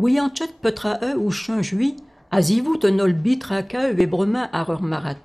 Wianchet petra e ou chanjui, a zivout un ol bitraka e bremañ ar ur marat.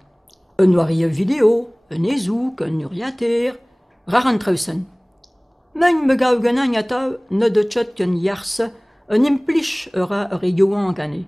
Un noiri vidéo, un ezouk, un uriater, rar an treusen. Mein me gao ganan atav, ne de tchet ken yarse, un implich eura gane.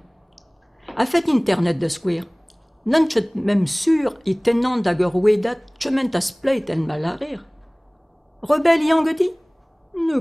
A fait internet de square. Nan tchet mem sur i tenant da gur wedat tchement as pleit en malarir. Rebel i angedi? Ne.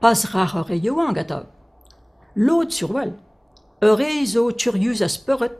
Pas rar ur egoan gatav. L'autre sur wal. Ur zo turius as peuret.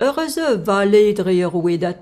Heureuse vale dre ur wedat.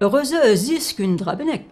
Heureuse zisk un drabenek.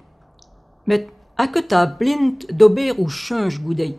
Met aketa blint d'ober ou change goudei.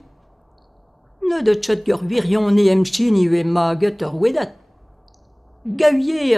Ne de tchet virion ne em chini ve maget ur wedat. Gavier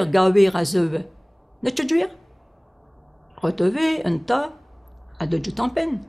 a zeuve. Ne tchet juir? Un ta a de jet en pen.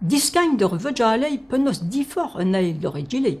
Diskain d'ur vejalei penos difor un ail d'ur egilei.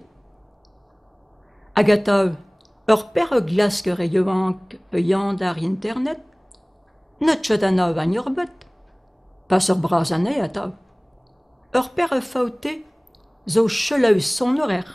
Agatav, ur per glask ur egevank peyant ar internet, ne tchet anav an ur bet. Pas ur braz an e atav. Ur per faute zo chelav son horer,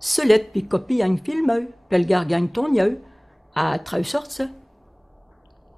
selet pi kopi an filmeu, pel gar gang ton yau, a trau sortse.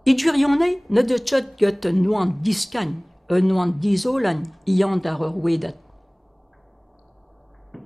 I durion e ne de tchet get un noan diskañ, un noan.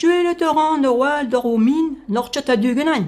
Tuelet ur an ur wal d'or o min, nor tchet a dugenañ.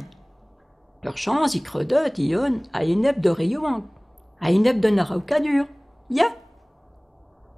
Ur chans i kredet i on a enep de reoank, a enep de nar kadur. Ya!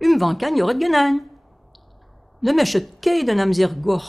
Um vankan yoret genañ. Ne mechet ket an amzir gor.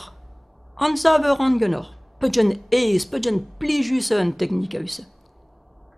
An saver an genor. Peudjen ez, peudjen plijus an teknikaus.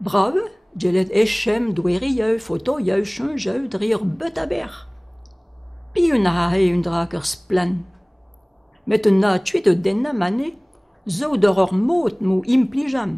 Brave, gelet echem doueri yeu, foto yeu, change yeu, dri ur bet a ber. Pi un a un drak ur splan. O denna mane, zo d'or ur mot mou implijam.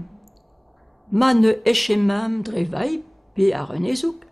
Ma ne echemam dre vai, pe ar un ezouk.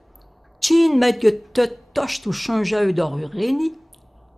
Tchin met get teut tocht ou change yeu d'or ur reni,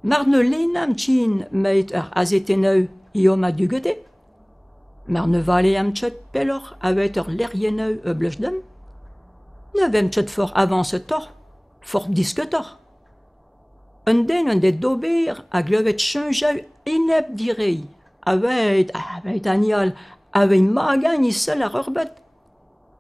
mar ne lenam tchin met ur azeteneu iom a dugete. Mar ne vale am tchet pelor avet ur leryeneu e blejdem. Ne vem tchet for avance tor, for diske tor. un den an det dober a glevet chenjau enep direi. Avet, avet anial, avet magan isel ar urbet.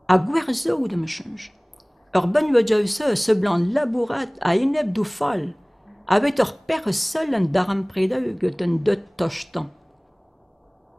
A gwerzo de me chanj. Ur ben se se blan labourat a enep do fall. Avet ur per seul an daram predau get un deut tochtan.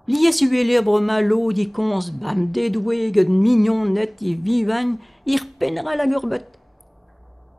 Lies ue lebre malo di kons bam dedwe get mignon net i vivan ir penra la gurbet.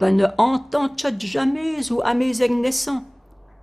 Pa ne entend tchat jamais ou amezeg naissant.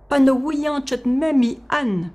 Pa ne ouiant tchat même i an.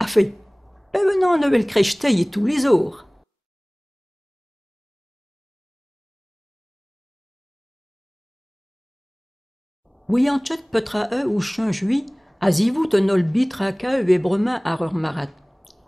A fe, pe venan ne vel krejte i tous les jours. Ouiant tchat petra e ou chanjui, a zivout un ol bitraka e bremañ ar ur marat.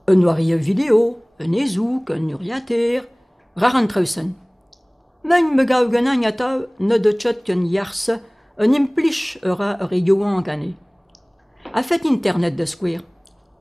Un noiri vidéo, un ezouk, un uriater, rar an treusen. Mein me gao ganan atav, ne de tchet ken yarse, un implich eura ur egoan gane. A fait internet de square.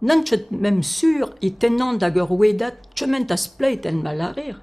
Tchet mem sur i tenant da gur wedat tchement as pleit en malarir.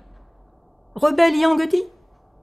Rebel i angedi?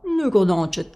Ne gourdan tchet.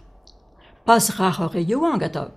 Pas rar ur egoan gatav.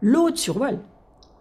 L'autre sur wal.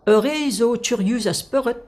Turius as peuret,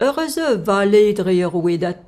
Heureuse vale dre ur wedat.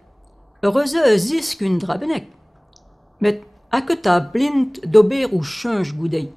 Heureuse zisk un drabenek. Met ha blint d'ober ou chanj goudei.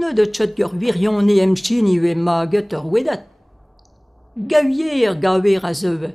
Ne de tchot gur virion ne emchini eo ma get ur wedat. Gavier gaver a zeuve.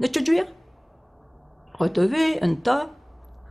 Ne tchot juir? Reteve un ta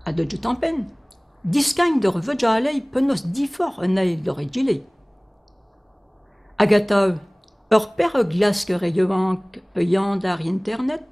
a de jut en pen. Diskañ d'ur veja alei penos difor un ail d'ur egilei. Agatav, ur per eo glasker eo ank ar internet,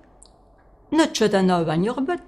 ne tchot an ur bet,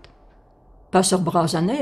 pas ur braz an e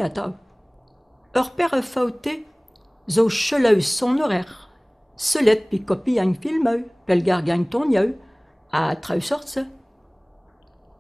Ur per faute zo chelav son horer, selet pi kopi an filmeu, pel gar gang ton yau, a trau sortse.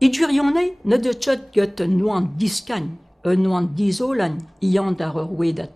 I durion e ne de tchet get un noan diskañ, un noan dizolan, iant ar ur wedat.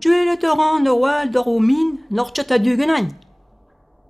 Tuelet ur an ur wal d'or min, nor tchet a dugenañ.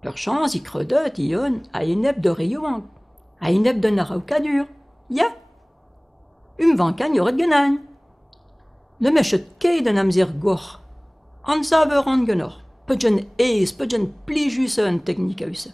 Ur chans i kredet i on a enep de reoank, a enep de nar kadur. Ya! Um vankan yoret genañ. meset ket an amzir gor. An saver an genor, peugen ez, peugen plijus an teknik eus.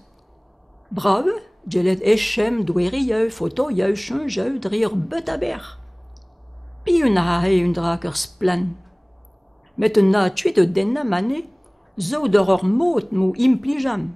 Brave, gelet echem, doueri yeu, foto yeu, chun yeu, drir bet a ber. Pi un a he un drak ur splan. Met un na tuit denna mane, zo d'or ur mot mou implijam.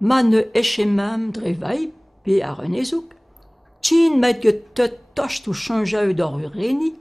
Ma ne echemam dre vai, pe ar un ezouk. Tchin met ge teut tocht ou chun yeu d'or ur reni,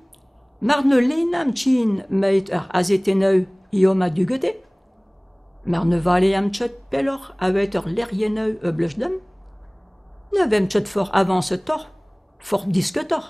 Mar ne lenam tchin meit ar azeteneu iom a dugete, mar ne vale am tchet pelor avet ur lerjeneu e blechdem, ne vem tchet for avance tor, for disketor.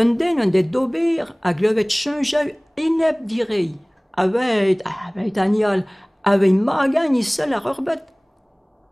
Un den un det dober a glevet chunjeu enep direi, avet, avet anial, avet magan isel ar ur bet,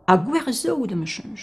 a gwerzo de me chunj.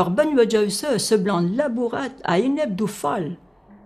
Ur ben se, se blan labourat a enep do fall,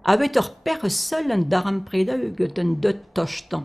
avet ur per seul un deut tochtan.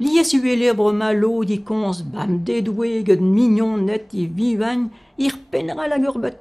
Lies uele broma lo di kons bam dedoué get mignon net i vivan ir penra la gurbet.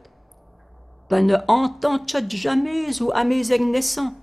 Pas ne entend tchat jamais ou amezeg naissant,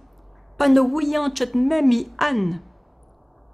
pas ne ouillant tchat même i an.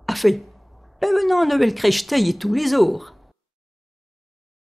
A fait, pe venant ne vel krejte tous les jours.